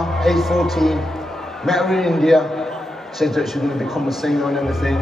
Rihanna, age 14. Met her in India. Said that she was going to become a singer and everything.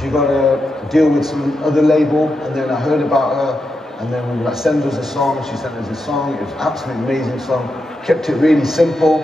She got a deal with some other label, and then I heard about her. And then I sent us a song, she sent us a song. It was an absolutely amazing song. Kept it really simple.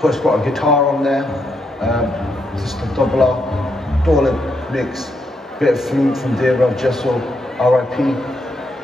First put a guitar on there, um, just a double R, dollar mix, bit of flute from Dear Rob Jessel, R.I.P.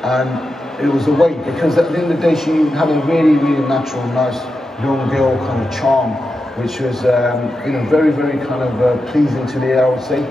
And it was a weight because at the end of the day she had a really, really natural, nice young girl kind of charm, which was um, you know very, very kind of uh, pleasing to the ear, I would say.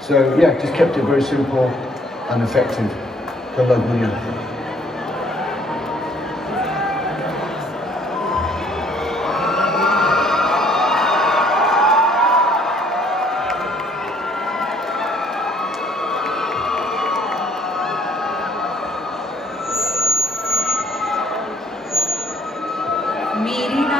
So yeah, just kept it very simple and effective. God love you.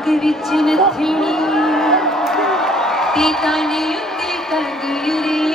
ਮੇਰੇ ਨੱਕ ਵਿੱਚ ਨਥਣੀ ਤੇ ਕਾਨੇ ਉੱਤੇ ਕਗਰੇ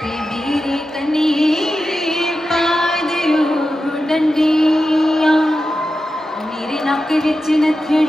ਤੇ ਮੇਰੇ ਕਨੇ ਪਾ ਦਿਓ ਡੰਡੀਆਂ ਮੇਰੇ ਨੱਕ ਵਿੱਚ ਨਥਣੀ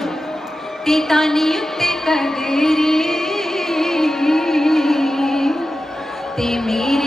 ਤੇ ਤਾਨੇ ਉੱਤੇ ਕਗਰੇ ਤੇ ਮੇਰੇ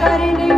करने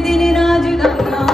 दिन राज गंगा।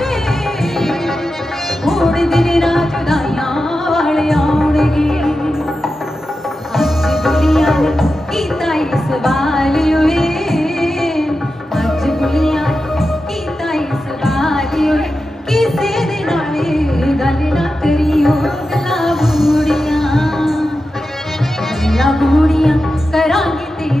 करांगी तेरी